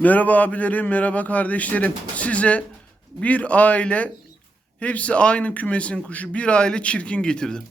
Merhaba abilerim, merhaba kardeşlerim. Size bir aile, hepsi aynı kümesin kuşu, bir aile çirkin getirdim.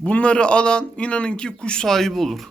Bunları alan inanın ki kuş sahibi olur.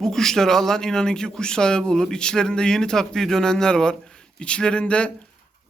Bu kuşları alan inanın ki kuş sahibi olur. İçlerinde yeni taktiği dönenler var. İçlerinde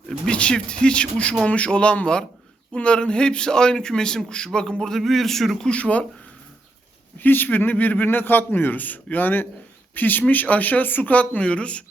bir çift hiç uçmamış olan var. Bunların hepsi aynı kümesin kuşu. Bakın burada bir sürü kuş var. Hiçbirini birbirine katmıyoruz. Yani pişmiş aşağı su katmıyoruz.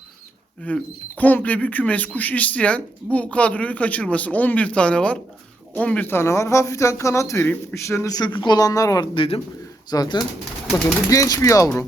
Ee, komple bir kümes kuş isteyen bu kadroyu kaçırmasın. 11 tane var. 11 tane var. Hafiften kanat vereyim. İçlerinde sökük olanlar var dedim zaten. Bakın bu genç bir yavru.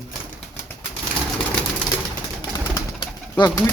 Bak bu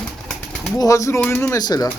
bu hazır oyunu mesela.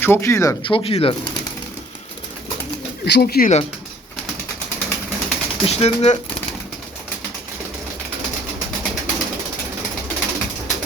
Çok iyiler, çok iyiler. Çok iyiler. İşlerinde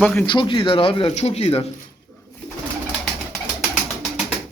Bakın çok iyiler abiler, çok iyiler.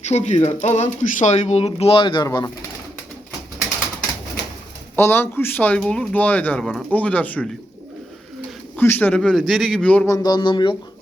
Çok iyiler. Alan kuş sahibi olur, dua eder bana. Alan kuş sahibi olur, dua eder bana. O kadar söyleyeyim. Kuşları böyle deri gibi ormanda anlamı yok.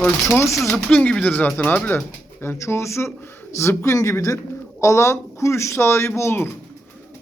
Yani çoğusu zıpkın gibidir zaten abiler. Yani çoğusu zıpkın gibidir. Alan kuş sahibi olur.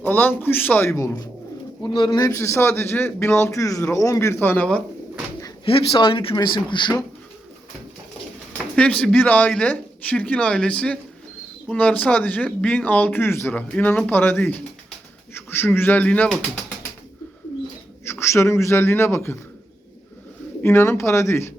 Alan kuş sahibi olur. Bunların hepsi sadece 1600 lira. 11 tane var. Hepsi aynı kümesin kuşu. Hepsi bir aile. Çirkin ailesi. Bunlar sadece 1600 lira. İnanın para değil. Şu kuşun güzelliğine bakın. Şu kuşların güzelliğine bakın. İnanın para değil.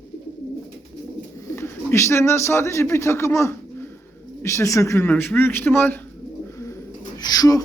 İşlerinden sadece bir takımı işte sökülmemiş. Büyük ihtimal şu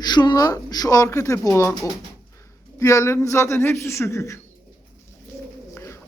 şunla şu arka tepe olan o. Diğerlerinin zaten hepsi sökük.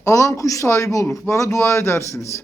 Alan kuş sahibi olur. Bana dua edersiniz.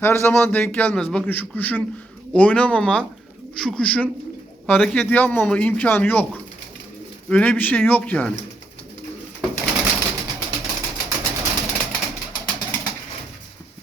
Her zaman denk gelmez. Bakın şu kuşun oynamama, şu kuşun hareket yapmama imkanı yok. Öyle bir şey yok yani.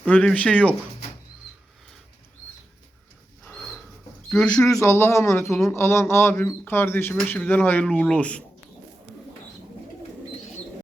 Öyle bir şey yok. Görüşürüz. Allah'a emanet olun. Alan abim, kardeşime şimdiden hayırlı uğurlu olsun.